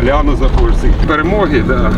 поляну. Ці перемоги, да.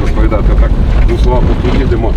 Розповідати так. Ну, слава Богу, їдемо.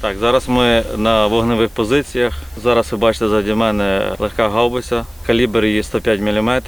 Так, зараз ми на вогневих позиціях. Зараз ви бачите заді мене легка гаубиця, калібр її 105 мм.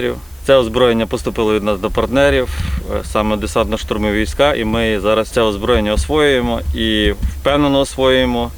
Це озброєння поступило від нас до партнерів, е, саме десантно-штурмові війська, і ми зараз це озброєння освоюємо і впевнено освоюємо.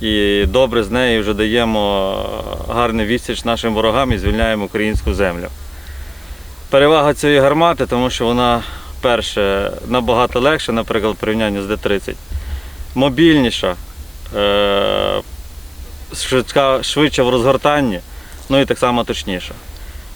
І добре з нею вже даємо е, гарний відсіч нашим ворогам і звільняємо українську землю. Перевага цієї гармати, тому що вона, перше, набагато легша, наприклад, в порівнянні з Д-30. Мобільніша, швидше в розгортанні, ну і так само точніше.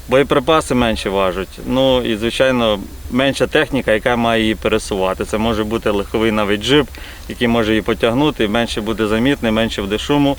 Боєприпаси менше важать. Ну і, звичайно, менша техніка, яка має її пересувати. Це може бути легковий навіть джип, який може її потягнути, менше буде замітний, менше буде шуму.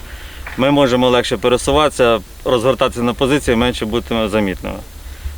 Ми можемо легше пересуватися, розгортатися на позиції, менше бути замітними.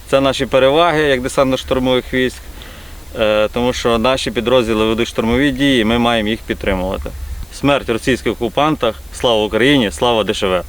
Це наші переваги як десантно-штурмових військ, е, тому що наші підрозділи ведуть штурмові дії, і ми маємо їх підтримувати. Смерть російських окупантах, слава Україні, слава ДШВ.